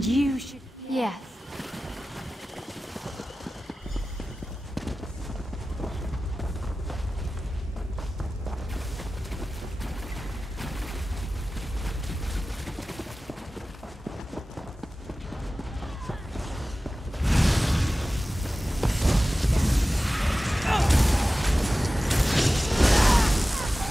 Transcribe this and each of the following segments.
And you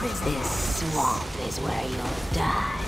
This swamp is where you'll die.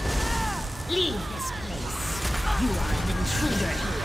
Leave this place. You are an intruder here.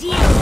Deal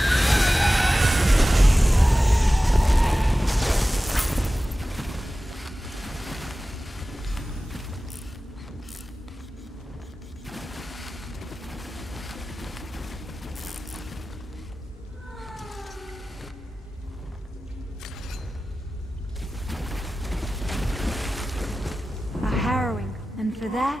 for that,